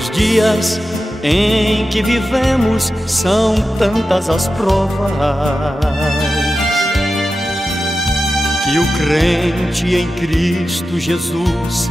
Os dias em que vivemos são tantas as provas que o crente em Cristo Jesus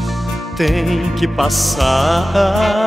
tem que passar.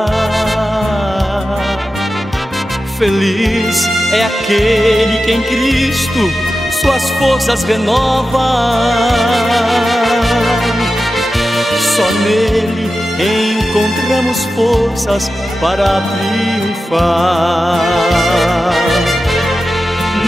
Feliz é aquele que em Cristo suas forças renova. Encontramos forças para triunfar.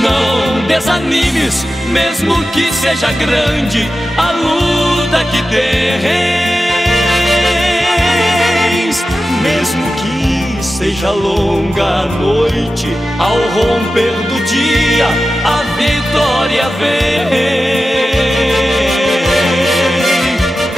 Não desanimes, mesmo que seja grande a luta que tens, mesmo que seja longa a noite, ao romper do dia, a vitória vem.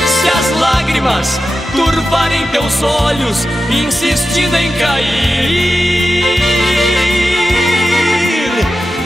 Se as lágrimas turvarem teus olhos, insistindo em cair.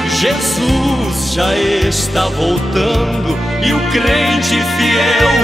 Jesus já está voltando e o crente fiel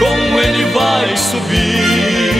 com ele vai subir.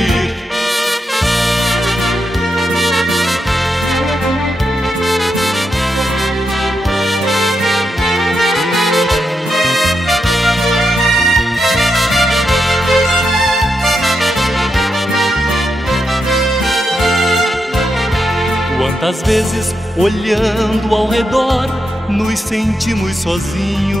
Quantas vezes, olhando ao redor, nos sentimos sozinhos.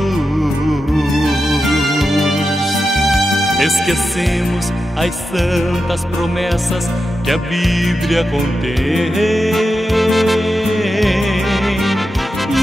Esquecemos as santas promessas que a Bíblia contém.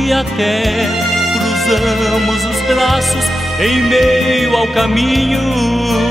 E até cruzamos os braços em meio ao caminho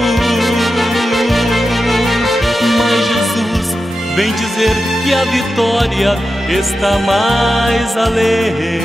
que a vitória está mais além.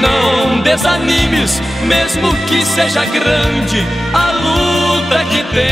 Não desanimes, mesmo que seja grande a luta que tens.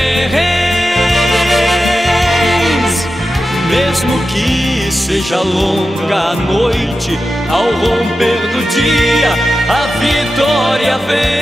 Mesmo que seja longa a noite, ao romper do dia, a vitória vem.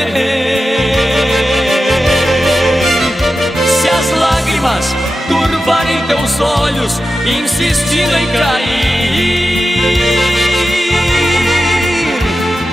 Insistindo em cair.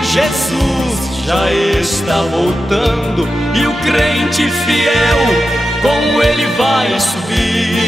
Jesus já está voltando e o crente fiel com ele vai subir.